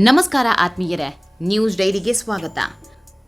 ನಮಸ್ಕಾರ ಆತ್ಮೀಯರೇ ನ್ಯೂಸ್ ಡೈರಿಗೆ ಸ್ವಾಗತ.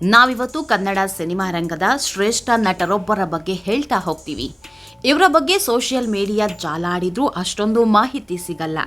ನಾವಿವತ್ತು ಕನ್ನಡ ಸಿನಿಮಾ ರಂಗದ ಶ್ರೇಷ್ಠ ನಟರೊಬ್ಬರ ಬಗ್ಗೆ ಹೇಳ್ತಾ ಹೋಗ್ತೀವಿ. ಇವರ ಬಗ್ಗೆ ಸೋಷಿಯಲ್ ಮೀಡಿಯಾ ಜಾಲಾಡಿದ್ರೂ ಅಷ್ಟೊಂದು ಮಾಹಿತಿ ಸಿಗಲ್ಲ.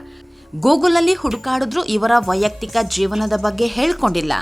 ಗೂಗಲಲ್ಲಿ ಹುಡುಕಾಡಿದ್ರು ಇವರ ವೈಯಕ್ತಿಕ ಜೀವನದ ಬಗ್ಗೆ ಹೇಳ್ಕೊಂಡಿಲ್ಲ.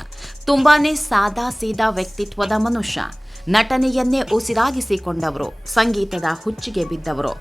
ತುಂಬಾನೇ ಸಾದಾ ಸೀದಾ ವ್ಯಕ್ತಿತ್ವದ ಮನುಷ್ಯ. ನಟನೆಯನ್ನೇ ಉಸಿರಾಗಿಸಿಕೊಂಡವರು, ಸಂಗೀತದ ಹುಚ್ಚಿಗೆ ಬಿದ್ದವರು,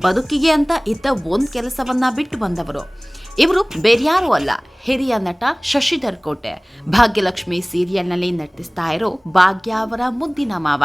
ಬದುಕಿಗೆ ಅಂತ ಇದ್ದ ಒಂದು ಕೆಲಸವನ್ನ ಬಿಟ್ಟು ಬಂದವರು. ಇವರು ಬೇರ್ಯಾರೂ ಅಲ್ಲ, ಹಿರಿಯ ನಟ ಶಶಿಧರ್ ಕೋಟೆ. ಭಾಗ್ಯಲಕ್ಷ್ಮಿ ಸೀರಿಯಲ್ನಲ್ಲಿ ನಟಿಸ್ತಾ ಇರೋ ಭಾಗ್ಯ ಅವರ ಮುದ್ದಿನ ಮಾವ.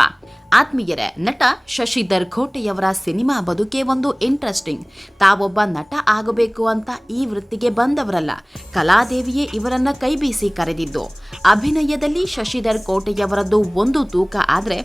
ಆತ್ಮೀಯರೇ, ನಟ ಶಶಿಧರ್ ಕೋಟೆಯವರ ಸಿನಿಮಾ ಬದುಕೆ ಒಂದು ಇಂಟ್ರೆಸ್ಟಿಂಗ್. ತಾವೊಬ್ಬ ನಟ ಆಗಬೇಕು ಅಂತ ಈ ವೃತ್ತಿಗೆ ಬಂದವರಲ್ಲ, ಕಲಾದೇವಿಯೇ ಇವರನ್ನ ಕೈಬೀಸಿ ಕರೆದಿದ್ದು. ಅಭಿನಯದಲ್ಲಿ ಶಶಿಧರ್ ಕೋಟೆಯವರದ್ದು ಒಂದು ತೂಕ ಆದರೆ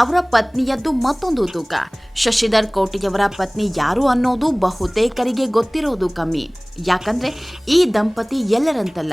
ಅವರ ಪತ್ನಿಯದ್ದು ಮತ್ತೊಂದು ತೂಕ. ಶಶಿಧರ್ ಕೋಟಿಯವರ ಪತ್ನಿ ಯಾರು ಅನ್ನೋದು ಬಹುತೇಕರಿಗೆ ಗೊತ್ತಿರೋದು ಕಮ್ಮಿ. ಯಾಕಂದ್ರೆ ಈ ದಂಪತಿ ಎಲ್ಲರಂತಲ್ಲ.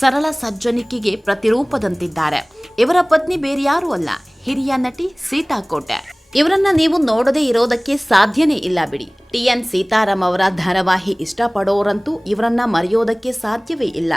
ಸರಳ ಸಜ್ಜನಿಕೆಗೆ ಪ್ರತಿರೂಪದಂತಿದ್ದಾರೆ. ಇವರ ಪತ್ನಿ ಬೇರೆ ಯಾರೂ ಅಲ್ಲ. ಹಿರಿಯ ನಟಿ ಸೀತಾ ಕೋಟೆ ಇವರನ್ನ ನೀವು ನೋಡದೇ ಇರೋದಕ್ಕೆ ಸಾಧ್ಯನೇ ಇಲ್ಲ ಬಿಡಿ. ಟಿ ಎನ್ ಸೀತಾರಾಮ್ ಅವರ ಧಾರಾವಾಹಿ ಇಷ್ಟಪಡೋರಂತೂ ಇವರನ್ನ ಮರೆಯೋದಕ್ಕೆ ಸಾಧ್ಯವೇ ಇಲ್ಲ.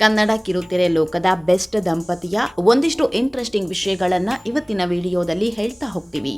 ಕನ್ನಡ ಕಿರುತೆರೆ ಲೋಕದ ಬೆಸ್ಟ್ ದಂಪತಿಯ ಒಂದಿಷ್ಟು ಇಂಟ್ರೆಸ್ಟಿಂಗ್ ವಿಷಯಗಳನ್ನ ಇವತ್ತಿನ ವಿಡಿಯೋದಲ್ಲಿ ಹೇಳ್ತಾ ಹೋಗ್ತೀವಿ.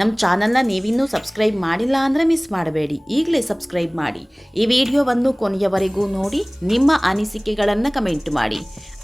ನಮ್ಮ ಚಾನಲ್ನ ನೀವಿನ್ನೂ ಸಬ್ಸ್ಕ್ರೈಬ್ ಮಾಡಿಲ್ಲ ಅಂದ್ರೆ ಮಿಸ್ ಮಾಡಬೇಡಿ. ಈಗಲೇ ಸಬ್ಸ್ಕ್ರೈಬ್ ಮಾಡಿ. ಈ ವಿಡಿಯೋವನ್ನು ಕೊನೆಯವರೆಗೂ ನೋಡಿ, ನಿಮ್ಮ ಅನಿಸಿಕೆಗಳನ್ನು ಕಮೆಂಟ್ ಮಾಡಿ.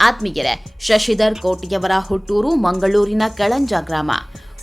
ಆತ್ಮೀಯರೇ, ಶಶಿಧರ್ ಕೋಟಿಯವರ ಹುಟ್ಟೂರು ಮಂಗಳೂರಿನ ಕಳಂಜ ಗ್ರಾಮ.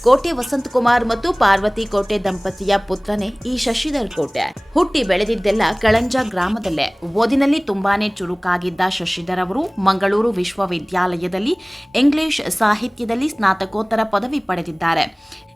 ಕೋಟೆ ವಸಂತ್ ಕುಮಾರ್ ಮತ್ತು ಪಾರ್ವತಿ ಕೋಟೆ ದಂಪತಿಯ ಪುತ್ರನೇ ಈ ಶಶಿಧರ್ ಕೋಟೆ. ಹುಟ್ಟಿ ಬೆಳೆದಿದ್ದೆಲ್ಲ ಕಳಂಜ ಗ್ರಾಮದಲ್ಲೇ. ಓದಿನಲ್ಲಿ ತುಂಬಾನೇ ಚುರುಕಾಗಿದ್ದ ಶಶಿಧರ್ ಅವರು ಮಂಗಳೂರು ವಿಶ್ವವಿದ್ಯಾಲಯದಲ್ಲಿ ಇಂಗ್ಲಿಷ್ ಸಾಹಿತ್ಯದಲ್ಲಿ ಸ್ನಾತಕೋತ್ತರ ಪದವಿ ಪಡೆದಿದ್ದಾರೆ.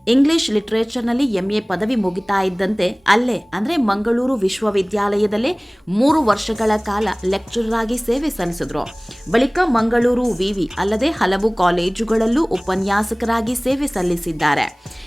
ಇಂಗ್ಲಿಷ್ ಲಿಟರೇಚರ್ನಲ್ಲಿ ಎಂಎ ಪದವಿ ಮುಗಿತಾ ಇದ್ದಂತೆ ಅಲ್ಲೇ, ಅಂದ್ರೆ ಮಂಗಳೂರು ವಿಶ್ವವಿದ್ಯಾಲಯದಲ್ಲೇ ಮೂರು ವರ್ಷಗಳ ಕಾಲ ಲೆಕ್ಚರರ್ ಆಗಿ ಸೇವೆ ಸಲ್ಲಿಸಿದ್ರು. ಬಳಿಕ ಮಂಗಳೂರು ವಿವಿ, ಅಲ್ಲದೆ ಹಲವು ಕಾಲೇಜುಗಳಲ್ಲೂ ಉಪನ್ಯಾಸಕರಾಗಿ ಸೇವೆ ಸಲ್ಲಿಸಿದ್ದಾರೆ.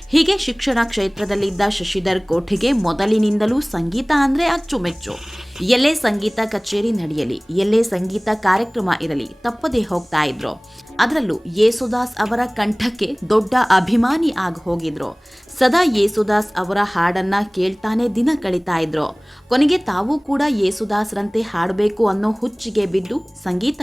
ಹೀಗೆ ಶಿಕ್ಷಣ ಕ್ಷೇತ್ರದಲ್ಲಿದ್ದ ಶಶಿಧರ್ ಕೋಠಿಗೆ ಮೊದಲಿನಿಂದಲೂ ಸಂಗೀತ ಅಂದ್ರೆ ಅಚ್ಚುಮೆಚ್ಚು. ಎಲ್ಲೇ ಸಂಗೀತ ಕಚೇರಿ ನಡೆಯಲಿ, ಎಲ್ಲೇ ಸಂಗೀತ ಕಾರ್ಯಕ್ರಮ ಇರಲಿ, ತಪ್ಪದೇ ಹೋಗ್ತಾ ಇದ್ರು. ಅದರಲ್ಲೂ ಯೇಸುದಾಸ್ ಅವರ ಕಂಠಕ್ಕೆ ದೊಡ್ಡ ಅಭಿಮಾನಿ ಆಗಿ ಹೋಗಿದ್ರು. ಸದಾ ಯೇಸುದಾಸ್ ಅವರ ಹಾಡನ್ನ ಕೇಳ್ತಾನೆ ದಿನ ಕಳೀತಾ ಇದ್ರು. ಕೊನೆಗೆ ತಾವು ಕೂಡ ಯೇಸುದಾಸ್ರಂತೆ ಹಾಡಬೇಕು ಅನ್ನೋ ಹುಚ್ಚಿಗೆ ಬಿದ್ದು ಸಂಗೀತ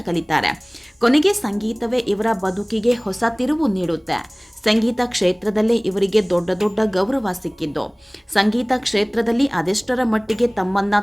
ಕಲಿತಾರೆ. ಕೊನೆಗೆ ಸಂಗೀತವೇ ಇವರ ಬದುಕಿಗೆ ಹೊಸ ತಿರುವು ನೀಡುತ್ತೆ. ಸಂಗೀತ ಕ್ಷೇತ್ರದಲ್ಲೇ ಇವರಿಗೆ ದೊಡ್ಡ ದೊಡ್ಡ ಗೌರವ ಸಿಕ್ಕಿದ್ದು. ಸಂಗೀತ ಕ್ಷೇತ್ರದಲ್ಲಿ ಅದೆಷ್ಟರ ಮಟ್ಟಿಗೆ ತಮ್ಮನ್ನ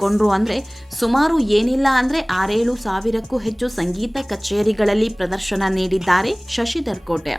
ತೊಡಗಿಸಿಕೊಂಡ್ರು ಅಂದ್ರೆ ಸುಮಾರು ಏನಿಲ್ಲ ಅಂದ್ರೆ ಆರೇಳು ಸಾವಿರಕ್ಕೂ ಹೆಚ್ಚು ಸಂಗೀತ ಕಚೇರಿಗಳಲ್ಲಿ ಪ್ರದರ್ಶನ ನೀಡಿದ್ದಾರೆ ಶಶಿಧರ್ ಕೋಟೆ.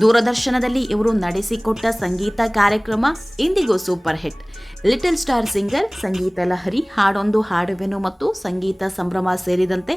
ದೂರದರ್ಶನದಲ್ಲಿ ಇವರು ನಡೆಸಿಕೊಟ್ಟ ಸಂಗೀತ ಕಾರ್ಯಕ್ರಮ ಇಂದಿಗೂ super hit. Little star singer ಸಂಗೀತ ಲಹರಿ, ಹಾಡೊಂದು ಹಾಡುವೆನು ಮತ್ತು ಸಂಗೀತ ಸಂಭ್ರಮ ಸೇರಿದಂತೆ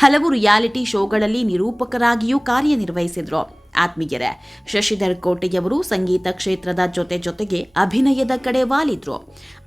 ಹಲವು ರಿಯಾಲಿಟಿ ಶೋಗಳಲ್ಲಿ ನಿರೂಪಕರಾಗಿಯೂ ಕಾರ್ಯನಿರ್ವಹಿಸಿದ್ರು. ಆತ್ಮೀಯರೇ, ಶಶಿಧರ್ ಕೋಟೆಯವರು ಸಂಗೀತ ಕ್ಷೇತ್ರದ ಜೊತೆ ಜೊತೆಗೆ ಅಭಿನಯದ ಕಡೆ ವಾಲಿದ್ರು.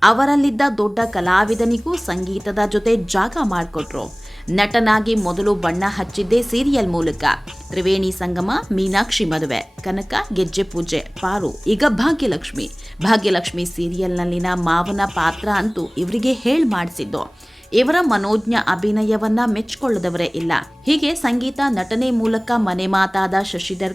ಅವರಲ್ಲಿದ್ದ ದೊಡ್ಡ ಕಲಾವಿದನಿಗೂ ಸಂಗೀತದ ಜೊತೆ ಜಾಗ ಮಾಡಿಕೊಟ್ರು. ನಟನಾಗಿ ಮೊದಲು ಬಣ್ಣ ಹಚ್ಚಿದ್ದೇ ಸೀರಿಯಲ್ ಮೂಲಕ. ತ್ರಿವೇಣಿ ಸಂಗಮ, ಮೀನಾಕ್ಷಿ ಮದುವೆ, ಕನಕ, ಗೆಜ್ಜೆ ಪೂಜೆ, ಪಾರು, ಈಗ ಭಾಗ್ಯಲಕ್ಷ್ಮಿ. ಭಾಗ್ಯಲಕ್ಷ್ಮಿ ಸೀರಿಯಲ್ನಲ್ಲಿನ ಮಾವನ ಪಾತ್ರ ಅಂತೂ ಇವರಿಗೆ ಹೇಳ್ ಮಾಡಿಸಿದ್ದು. ಇವರ ಮನೋಜ್ಞ ಅಭಿನಯವನ್ನ ಮೆಚ್ಚಿಕೊಳ್ಳದವರೇ ಇಲ್ಲ. ಹೀಗೆ ಸಂಗೀತ ನಟನೆ ಮೂಲಕ ಮನೆ ಮಾತಾದ ಶಶಿಧರ್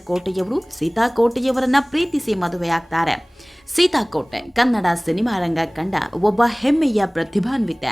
ಕೋಟೆಯವರು ಸೀತಾ ಕೋಟೆಯವರನ್ನ ಪ್ರೀತಿಸಿ ಮದುವೆಯಾಗ್ತಾರೆ. ಸೀತಾ ಕೋಟೆ, ಕನ್ನಡ ಸಿನಿಮಾ ರಂಗ ಕಂಡ ಒಬ್ಬ ಹೆಮ್ಮೆಯ ಪ್ರತಿಭಾನ್ವಿತ.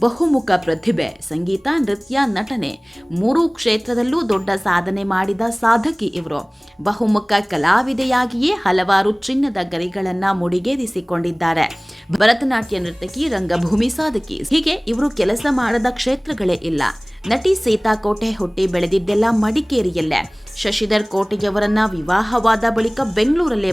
ಬಹುಮುಖ ಪ್ರತಿಭೆ, ಸಂಗೀತ, ನೃತ್ಯ, ನಟನೆ ಮೂರೂ ಕ್ಷೇತ್ರದಲ್ಲೂ ದೊಡ್ಡ ಸಾಧನೆ ಮಾಡಿದ ಸಾಧಕಿ ಇವರು. ಬಹುಮುಖ ಕಲಾವಿದೆಯಾಗಿಯೇ ಹಲವಾರು ಚಿನ್ನದ ಗರಿಗಳನ್ನು ಮುಡಿಗೇರಿಸಿಕೊಂಡಿದ್ದಾರೆ. ಭರತನಾಟ್ಯ ನರ್ತಕಿ ರಂಗಭೂಮಿ ಸಾಧಕಿ. ಹೀಗೆ ಇವರು ಕೆಲಸ ಮಾಡದ ಕ್ಷೇತ್ರಗಳೇ ಇಲ್ಲ. ನಟಿ ಸೀತಾ ಕೋಟೆ ಹುಟ್ಟಿ ಬೆಳೆದಿದ್ದೆಲ್ಲ ಮಡಿಕೇರಿಯಲ್ಲೇ. ಶಶಿಧರ್ ಕೋಟೆಯವರನ್ನ ವಿವಾಹವಾದ ಬಳಿಕ ಬೆಂಗಳೂರಲ್ಲೇ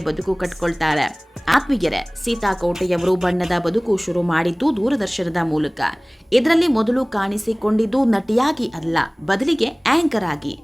ಬದುಕು ಕಟ್ಕೊಳ್ತಾರೆ. ಆತ್ಮೀಯರೇ ಸೀತಾ ಕೋಟೆಯವರು ಬಣ್ಣದ ಬದುಕು ಶುರು ಮಾಡಿದ್ದು ದೂರದರ್ಶನದ ಮೂಲಕ. ಇದರಲ್ಲಿ ಮೊದಲು ಕಾಣಿಸಿಕೊಂಡಿದ್ದು ನಟಿಯಾಗಿ ಅಲ್ಲ, ಬದಲಿಗೆ ಆಂಕರ್ ಆಗಿ.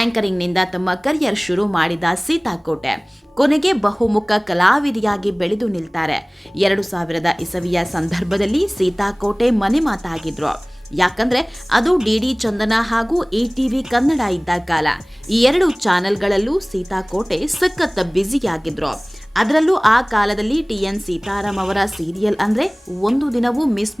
ಆಂಕರಿಂಗ್ನಿಂದ ತಮ್ಮ ಕರಿಯರ್ ಶುರು ಮಾಡಿದ ಸೀತಾ ಕೋಟೆ ಕೊನೆಗೆ ಬಹುಮುಖ ಕಲಾವಿದೆಯಾಗಿ ಬೆಳೆದು ನಿಲ್ತಾರೆ. ಎರಡು ಸಾವಿರದ ಇಸವಿಯ ಸಂದರ್ಭದಲ್ಲಿ ಸೀತಾಕೋಟೆ ಮನೆ ಮಾತಾಗಿದ್ರು. ಯಾಕಂದ್ರೆ ಅದು ಡಿಡಿ ಚಂದನ ಹಾಗೂ ಇ ಟಿವಿ ಕನ್ನಡ ಇದ್ದ ಕಾಲ. ಈ ಎರಡು ಚಾನೆಲ್ಗಳಲ್ಲೂ ಸೀತಾಕೋಟೆ ಸಖತ್ ಬ್ಯುಸಿಯಾಗಿದ್ರು. ಅದರಲ್ಲೂ ಆ ಕಾಲದಲ್ಲಿ ಟಿ ಎನ್ ಸೀತಾರಾಮ್ ಅವರ ಸೀರಿಯಲ್ ಅಂದ್ರೆ ಒಂದು ದಿನವೂ ಮಿಸ್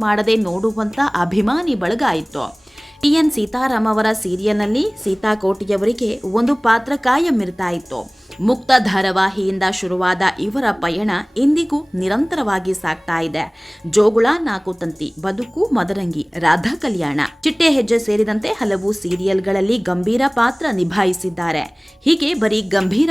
ಮಾಡದೆ ನೋಡುವಂತ ಅಭಿಮಾನಿ ಬಳಗ ಇತ್ತು. ಟಿ ಎನ್ ಸೀತಾರಾಮ್ ಅವರ ಸೀರಿಯಲ್ನಲ್ಲಿ ಸೀತಾ ಕೋಟಿಯವರಿಗೆ ಒಂದು ಪಾತ್ರ ಕಾಯಂ ಇರ್ತಾ ಇತ್ತು. ಮುಕ್ತ ಧಾರಾವಾಹಿಯಿಂದ ಶುರುವಾದ ಇವರ ಪಯಣ ಇಂದಿಗೂ ನಿರಂತರವಾಗಿ ಸಾಗ್ತಾ ಇದೆ. ಜೋಗುಳ, ನಾಕು ತಂತಿ, ಬದುಕು, ಮದರಂಗಿ, ರಾಧಾ ಕಲ್ಯಾಣ. ಚಿಟ್ಟೆ ಹೆಜ್ಜೆ ಸೇರಿದಂತೆ ಹಲವು ಸೀರಿಯಲ್ಗಳಲ್ಲಿ ಗಂಭೀರ ಪಾತ್ರ ನಿಭಾಯಿಸಿದ್ದಾರೆ. ಹೀಗೆ ಬರೀ ಗಂಭೀರ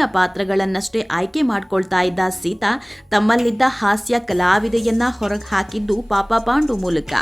ಪಾತ್ರಗಳನ್ನಷ್ಟೇ ಆಯ್ಕೆ ಮಾಡ್ಕೊಳ್ತಾ ಇದ್ದ ಸೀತಾ ತಮ್ಮಲ್ಲಿದ್ದ ಹಾಸ್ಯ ಕಲಾವಿದೆಯನ್ನ ಹೊರಗೆ ಹಾಕಿದ್ದು ಪಾಪ ಪಾಂಡು ಮೂಲಕ.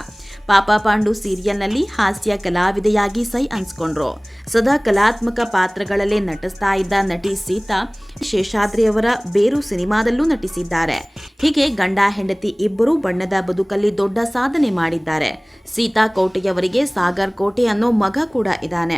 ಪಾಪ ಪಾಂಡು ಸೀರಿಯಲ್ನಲ್ಲಿ ಹಾಸ್ಯ ಕಲಾವಿದೆಯಾಗಿ ಸೈ ಅನ್ಸ್ಕೊಂಡ್ರು. ಸದಾ ಕಲಾತ್ಮಕ ಪಾತ್ರಗಳಲ್ಲೇ ನಟಿಸ್ತಾ ಇದ್ದ ನಟಿ ಸೀತಾ ಶೇಷಾದ್ರಿಯವರ ಬೇರು ಸಿನಿಮಾದಲ್ಲೂ ನಟಿಸಿದ್ದಾರೆ. ಹೀಗೆ ಗಂಡ, ಹೆಂಡತಿ ಇಬ್ಬರೂ ಬಣ್ಣದ ಬದುಕಲ್ಲಿ ದೊಡ್ಡ ಸಾಧನೆ ಮಾಡಿದ್ದಾರೆ. ಸೀತಾ ಕೋಟೆಯವರಿಗೆ ಸಾಗರ್ ಕೋಟೆ ಅನ್ನೋ ಮಗ ಕೂಡ ಇದ್ದಾನೆ.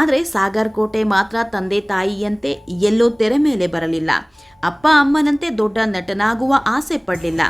ಆದರೆ ಸಾಗರ್ ಕೋಟೆ ಮಾತ್ರ ತಂದೆ ತಾಯಿಯಂತೆ ಎಲ್ಲೋ ತೆರೆ ಮೇಲೆ ಬರಲಿಲ್ಲ. ಅಪ್ಪ, ಅಮ್ಮನಂತೆ ದೊಡ್ಡ ನಟನಾಗುವ ಆಸೆ ಪಡಲಿಲ್ಲ.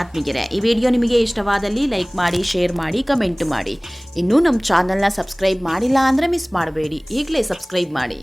ಆತ್ಮೀಗೆರೆ ಈ ವಿಡಿಯೋ ನಿಮಗೆ ಇಷ್ಟವಾದಲ್ಲಿ ಲೈಕ್ ಮಾಡಿ, ಶೇರ್ ಮಾಡಿ, ಕಮೆಂಟ್ ಮಾಡಿ. ಇನ್ನೂ ನಮ್ಮ ಚಾನಲ್ನ ಸಬ್ಸ್ಕ್ರೈಬ್ ಮಾಡಿಲ್ಲ ಅಂದರೆ ಮಿಸ್ ಮಾಡಬೇಡಿ. ಈಗಲೇ ಸಬ್ಸ್ಕ್ರೈಬ್ ಮಾಡಿ.